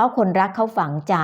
ราะคนรักเขาฝังใจ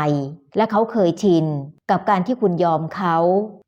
และเขาเคยชิน กับการที่คุณยอมเขา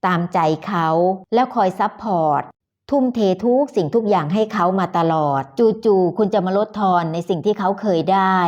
ตามใจเขา แล้วคอยซับพอร์ตทุ่มเททุกสิ่งทุกอย่างให้เขามาตลอด จู่ๆคุณจะมาลดทอนในสิ่งที่เขาเคยได้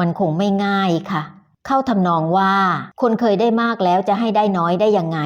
มันคงไม่ง่ายค่ะ เข้าทำนองว่า คนเคยได้มากแล้วจะให้ได้น้อยได้ยังไง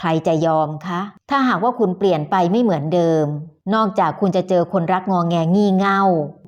ใครจะยอมคะ ถ้าหากว่าคุณเปลี่ยนไปไม่เหมือนเดิม นอกจากคุณจะเจอคนรักงอแงงี่เง่า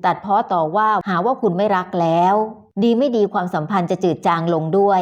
ตัดเพ้อต่อว่าหาว่าคุณไม่รักแล้ว ดีไม่ดีความสัมพันธ์จะจืดจางลงด้วย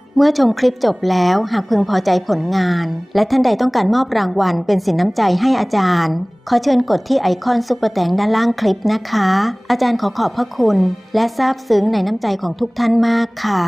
เมื่อชมคลิปจบแล้วหากพึงพอใจผลงาน และท่านใดต้องการมอบรางวัลเป็นสินน้ำใจให้อาจารย์ ขอเชิญกดที่ไอคอนซุปเปอร์แตงด้านล่างคลิปนะคะ อาจารย์ขอขอบพระคุณ และซาบซึ้งในน้ำใจของทุกท่านมากค่ะ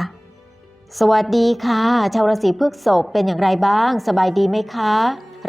สวัสดีค่ะ ชาวราศีพฤษภเป็นอย่างไรบ้าง สบายดีไหมคะ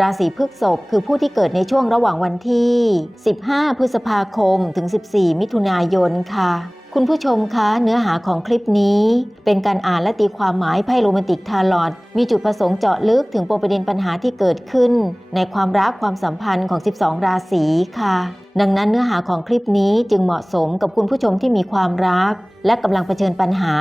ราศีพฤษภคือผู้ที่เกิดในช่วงระหว่างวันที่ 15 พฤษภาคมถึง 14 มิถุนายนค่ะ คุณผู้ชมคะ เนื้อหาของคลิปนี้ เป็นการอ่านและตีความหมายไพ่โรแมนติกทาลอดมีจุดประสงค์เจาะลึกถึงปมประเด็นปัญหาที่เกิดขึ้น ในความรักความสัมพันธ์ของ 12 ราศีค่ะ ดังนั้นเนื้อหาของคลิปนี้จึงเหมาะสมกับคุณผู้ชมที่มีความรัก และกำลังเผชิญปัญหา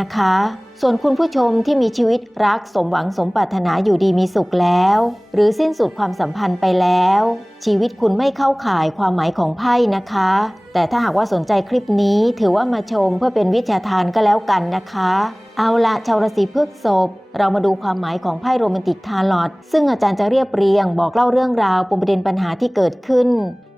นะคะ ส่วนคุณผู้ชมที่มีชีวิตรักสมหวังสมปรารถนาอยู่ดีมีสุขแล้ว หรือสิ้นสุดความสัมพันธ์ไปแล้ว ชีวิตคุณไม่เข้าข่ายความหมายของไพ่นะคะ แต่ถ้าหากว่าสนใจคลิปนี้ถือว่ามาชมเพื่อเป็นวิทยาทานก็แล้วกันนะคะเอาละชาวราศีพฤษภเรามาดูความหมายของไพ่โรแมนติกทาลอตซึ่งอาจารย์จะเรียบเรียงบอกเล่าเรื่องราวปมประเด็นปัญหาที่เกิดขึ้น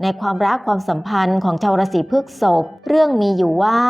ในความรักความสัมพันธ์ของชาวราศีพฤษภเรื่องมีอยู่ว่า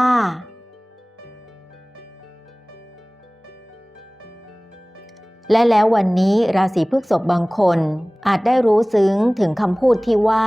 และแล้ววันนี้ราศีพฤษภบางคน อาจได้รู้ซึ้งถึงคำพูดที่ว่า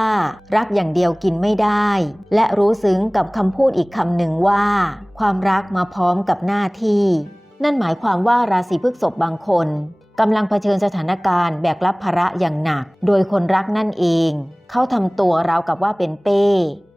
รักอย่างเดียวกินไม่ได้ และรู้ซึ้งกับคำพูดอีกคำหนึ่งว่า ความรักมาพร้อมกับหน้าที่ นั่นหมายความว่าราศีพฤษภบางคน กำลังเผชิญสถานการณ์แบกรับภาระอย่างหนัก โดยคนรักนั่นเอง เขาทำตัวราวกับว่าเป็นเป้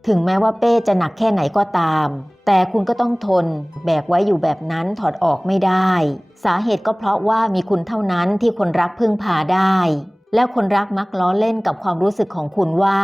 ถึงแม้ว่าเป้จะหนักแค่ไหนก็ตาม แต่คุณก็ต้องทน แบกไว้อยู่แบบนั้นถอดออกไม่ได้ สาเหตุก็เพราะว่ามีคุณเท่านั้นที่คนรักพึ่งพาได้ แล้วคนรักมักล้อเล่นกับความรู้สึกของคุณว่า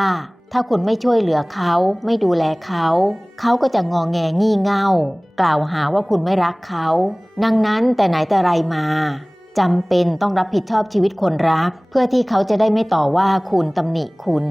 ถ้าคุณไม่ช่วยเหลือเขาไม่ดูแลเขา เขาก็จะงอแงงี่เง่า กล่าวหาว่าคุณไม่รักเขา ดังนั้นแต่ไหนแต่ไรมา จำเป็นต้องรับผิดชอบชีวิตคนรัก เพื่อที่เขาจะได้ไม่ต่อว่าคุณตำหนิคุณ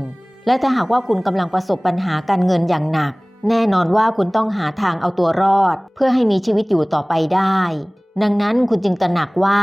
และถ้าหากว่าคุณกำลังประสบปัญหาการเงินอย่างหนัก แน่นอนว่าคุณต้องหาทางเอาตัวรอด เพื่อให้มีชีวิตอยู่ต่อไปได้ ดังนั้นคุณจึงตระหนักว่า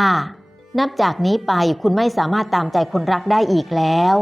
นับจากนี้ไปคุณไม่สามารถตามใจคนรักได้อีกแล้ว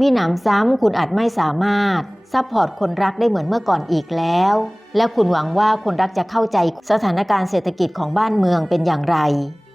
มีหนำซ้ำคุณอาจไม่สามารถซัพพอร์ตคนรักได้เหมือนเมื่อก่อนอีกแล้ว และคุณหวังว่าคนรักจะเข้าใจสถานการณ์เศรษฐกิจของบ้านเมืองเป็นอย่างไร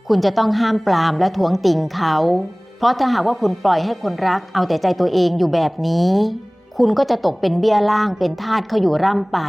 คุณจะต้องห้ามปรามและทวงติงเขา เพราะถ้าหากว่าคุณปล่อยให้คนรักเอาแต่ใจตัวเองอยู่แบบนี้ คุณก็จะตกเป็นเบี้ยล่างเป็นทาสเขาอยู่ร่ำไป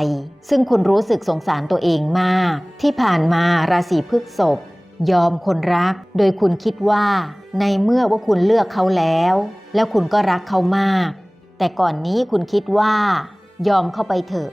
ซึ่งคุณรู้สึกสงสารตัวเองมาก ที่ผ่านมาราศีพฤษภยอมคนรัก โดยคุณคิดว่า ในเมื่อว่าคุณเลือกเขาแล้ว แล้วคุณก็รักเขามาก แต่ก่อนนี้คุณคิดว่า ยอมเข้าไปเถอะ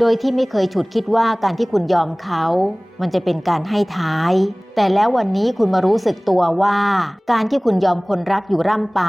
โดยที่ไม่เคยฉุดคิดว่าการที่คุณยอมเขา มันจะเป็นการให้ท้าย แต่แล้ววันนี้คุณมารู้สึกตัวว่า การที่คุณยอมคนรักอยู่ร่ำไป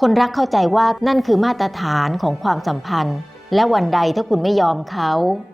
คนรักเข้าใจว่านั่นคือมาตรฐานของความสัมพันธ์ และวันใดถ้าคุณไม่ยอมเขา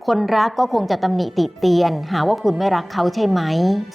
คนรักก็คงจะตำหนิติเตียน หาว่าคุณไม่รักเขาใช่ไหม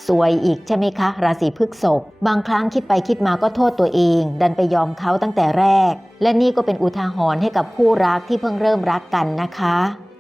สวยอีกใช่ไหมคะ ราศีพฤษภบางครั้งคิดไปคิดมาก็โทษตัวเอง ดันไปยอมเขาตั้งแต่แรก และนี่ก็เป็นอุทาหรณ์ให้กับคู่รักที่เพิ่งเริ่มรักกันนะคะ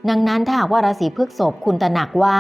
ดังนั้นถ้าหากว่าราศีพฤษภคุณตระหนักว่า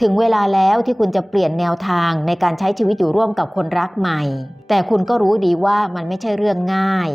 ถึงเวลาแล้วที่คุณจะเปลี่ยนแนวทางในการใช้ชีวิตอยู่ร่วมกับคนรักใหม่ แต่คุณก็รู้ดีว่ามันไม่ใช่เรื่องง่าย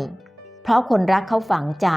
เพราะคนรักเขาฝังใจ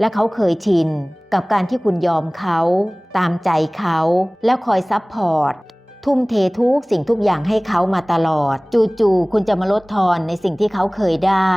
และเขาเคยชิน กับการที่คุณยอมเขา ตามใจเขา แล้วคอยซับพอร์ตทุ่มเททุกสิ่งทุกอย่างให้เขามาตลอด จู่ๆคุณจะมาลดทอนในสิ่งที่เขาเคยได้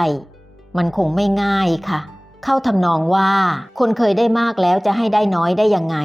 มันคงไม่ง่ายค่ะ เข้าทำนองว่า คนเคยได้มากแล้วจะให้ได้น้อยได้ยังไง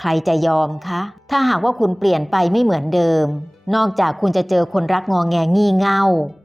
ใครจะยอมคะ ถ้าหากว่าคุณเปลี่ยนไปไม่เหมือนเดิม นอกจากคุณจะเจอคนรักงอแงงี่เง่า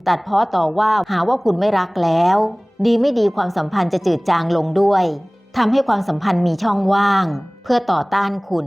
ตัดเพ้อต่อว่าหาว่าคุณไม่รักแล้ว ดีไม่ดีความสัมพันธ์จะจืดจางลงด้วยทำให้ความสัมพันธ์มีช่องว่าง เพื่อต่อต้านคุณ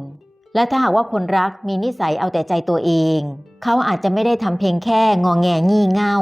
และถ้าหากว่าคนรักมีนิสัยเอาแต่ใจตัวเอง เขาอาจจะไม่ได้ทำเพียงแค่งอแงงี่เง่า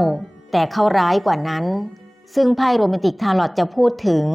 แต่เขาร้ายกว่านั้น ซึ่งไพ่โรแมนติกทาร์ลอตจะพูดถึง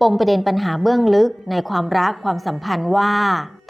ปมประเด็นปัญหาเบื้องลึกในความรักความสัมพันธ์ว่า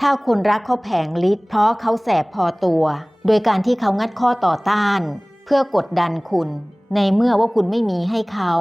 ถ้าคนรักเขาแผงฤทธิ์เพราะเขาแสบพอตัว โดยการที่เขางัดข้อต่อต้าน เพื่อกดดันคุณ ในเมื่อว่าคุณไม่มีให้เขา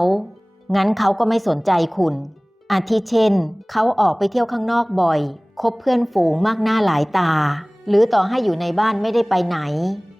งั้นเขาก็ไม่สนใจคุณ อาทิเช่น เขาออกไปเที่ยวข้างนอกบ่อย คบเพื่อนฝูงมากหน้าหลายตา หรือต่อให้อยู่ในบ้านไม่ได้ไปไหน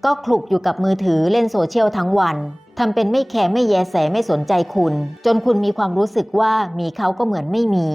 ก็คลุกอยู่กับมือถือเล่นโซเชียลทั้งวัน ทำเป็นไม่แคร์ไม่แยแสไม่สนใจคุณ จนคุณมีความรู้สึกว่ามีเขาก็เหมือนไม่มี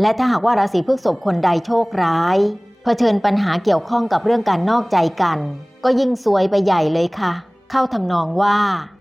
และถ้าหากว่าราศีพฤษภคนใดโชคร้าย เผชิญปัญหาเกี่ยวข้องกับเรื่องการนอกใจกัน ก็ยิ่งซวยไปใหญ่เลยค่ะ เข้าทำนองว่า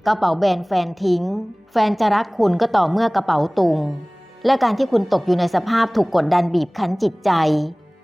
กระเป๋าแบรนด์แฟนทิ้ง แฟนจะรักคุณก็ต่อเมื่อกระเป๋าตุง และการที่คุณตกอยู่ในสภาพถูกกดดันบีบคั้นจิตใจ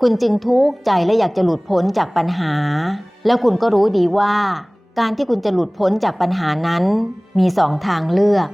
คุณจึงทุกข์ใจและอยากจะหลุดพ้นจากปัญหา แล้วคุณก็รู้ดีว่า การที่คุณจะหลุดพ้นจากปัญหานั้น มีสองทางเลือก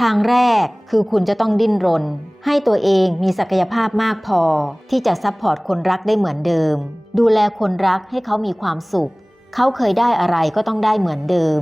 ทางแรกคือคุณจะต้องดิ้นรน ให้ตัวเองมีศักยภาพมากพอ ที่จะซัพพอร์ตคนรักได้เหมือนเดิม ดูแลคนรักให้เขามีความสุข เขาเคยได้อะไรก็ต้องได้เหมือนเดิม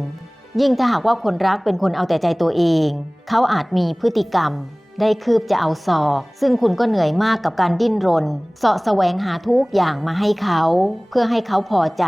ยิ่งถ้าหากว่าคนรักเป็นคนเอาแต่ใจตัวเอง เขาอาจมีพฤติกรรมได้คืบจะเอาศอก ซึ่งคุณก็เหนื่อยมากกับการดิ้นรนเสาะแสวงหาทุกอย่างมาให้เขา เพื่อให้เขาพอใจ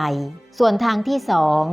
ส่วนทางที่สอง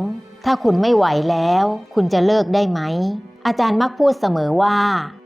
ถ้าคุณไม่ไหวแล้ว คุณจะเลิกได้ไหม อาจารย์มักพูดเสมอว่า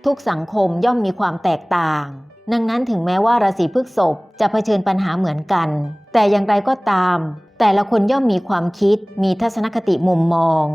ทุกสังคมย่อมมีความแตกต่าง ดังนั้นถึงแม้ว่าราศีพฤษภจะเผชิญปัญหาเหมือนกัน แต่อย่างไรก็ตาม แต่ละคนย่อมมีความคิด มีทัศนคติมุมมอง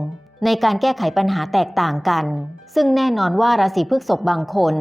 ในการแก้ไขปัญหาแตกต่างกัน ซึ่งแน่นอนว่าราศีพฤษภบางคน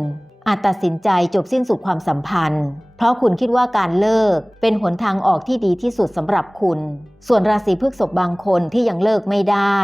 อาจตัดสินใจจบสิ้นสุดความสัมพันธ์ เพราะคุณคิดว่าการเลิกเป็นหนทางออกที่ดีที่สุดสำหรับคุณ ส่วนราศีพฤษภบางคนที่ยังเลิกไม่ได้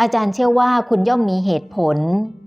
อาจารย์เชื่อว่าคุณย่อมมีเหตุผล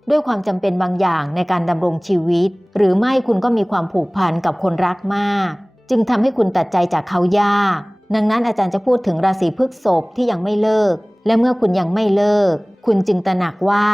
ด้วยความจำเป็นบางอย่างในการดำรงชีวิต หรือไม่คุณก็มีความผูกพันกับคนรักมาก จึงทำให้คุณตัดใจจากเขายาก ดังนั้นอาจารย์จะพูดถึงราศีพฤษภที่ยังไม่เลิก และเมื่อคุณยังไม่เลิก คุณจึงตระหนักว่า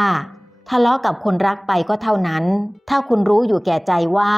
ทะเลาะกับคนรักไปก็เท่านั้น ถ้าคุณรู้อยู่แก่ใจว่า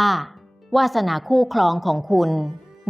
วาสนาคู่ครองของคุณ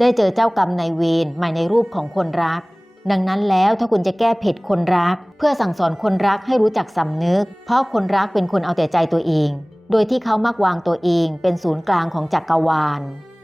ได้เจอเจ้ากรรมนายเวรมาในรูปของคนรัก ดังนั้นแล้วถ้าคุณจะแก้เผ็ดคนรัก เพื่อสั่งสอนคนรักให้รู้จักสำนึก เพราะคนรักเป็นคนเอาแต่ใจตัวเอง โดยที่เขามักวางตัวเองเป็นศูนย์กลางของจักรวาล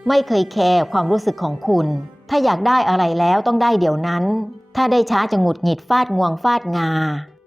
ไม่เคยแคร์ความรู้สึกของคุณ ถ้าอยากได้อะไรแล้วต้องได้เดี๋ยวนั้น ถ้าได้ช้าจะหงุดหงิดฟาดงวงฟาดงา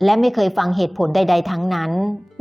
และไม่เคยฟังเหตุผลใด ๆ ทั้งนั้น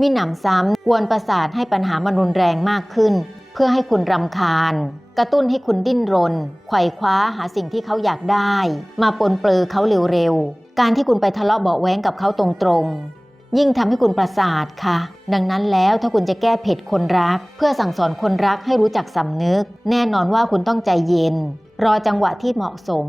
มิหนำซ้ำกวนประสาทให้ปัญหามันรุนแรงมากขึ้น เพื่อให้คุณรำคาญ กระตุ้นให้คุณดิ้นรนไขว่คว้าหาสิ่งที่เขาอยากได้ มาปนเปื้อเขาเร็วๆ การที่คุณไปทะเลาะเบาแว้งกับเขาตรงๆ ยิ่งทำให้คุณประสาทค่ะ ดังนั้นแล้วถ้าคุณจะแก้เผ็ดคนรัก เพื่อสั่งสอนคนรักให้รู้จักสำนึก แน่นอนว่าคุณต้องใจเย็น รอจังหวะที่เหมาะสม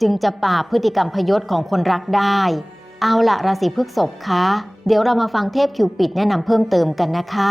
จึงจะปราบพฤติกรรมพยศของคนรักได้ เอาละราศีพฤษภคะ เดี๋ยวเรามาฟังเทพคิวปิดแนะนำเพิ่มเติมกันนะคะ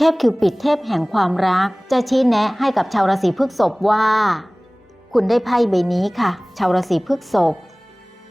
เทพคิวปิดเทพแห่งความรัก จะชี้แนะให้กับชาวราศีพฤษภว่า คุณได้ไพ่ใบนี้ค่ะ ชาวราศีพฤษภ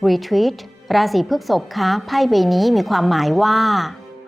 Retreat ราศีพฤษภคะไพ่ใบนี้มีความหมายว่า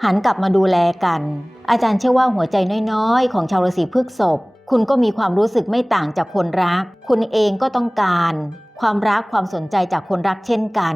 หันกลับมาดูแลกัน อาจารย์เชื่อว่าหัวใจน้อยๆ ของชาวราศีพฤษภคุณก็มีความรู้สึกไม่ต่างจากคนรัก คุณเองก็ต้องการ ความรักความสนใจจากคนรักเช่นกัน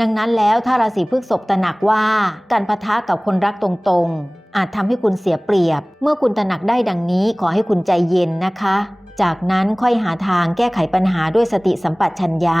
ดังนั้นแล้วถ้าราศีพฤษภตระหนักว่าการปะทะกับคนรักตรงๆ อาจทำให้คุณเสียเปรียบ เมื่อคุณตระหนักได้ดังนี้ขอให้คุณใจเย็นนะคะ จากนั้นค่อยหาทางแก้ไขปัญหาด้วยสติสัมปชัญญะ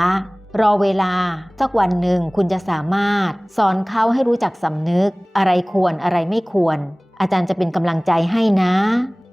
รอเวลา สักวันหนึ่งคุณจะสามารถ สอนเขาให้รู้จักสำนึก อะไรควรอะไรไม่ควร อาจารย์จะเป็นกำลังใจให้นะ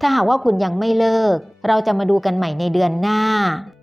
ถ้าหากว่าคุณยังไม่เลิก เราจะมาดูกันใหม่ในเดือนหน้า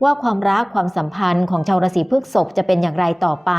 ว่าความรักความสัมพันธ์ของชาวราศีพฤษภจะเป็นอย่างไรต่อไป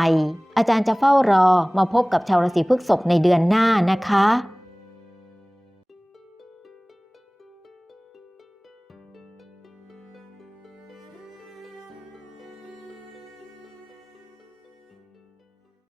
อาจารย์จะเฝ้ารอมาพบกับชาวราศีพฤษภในเดือนหน้านะคะ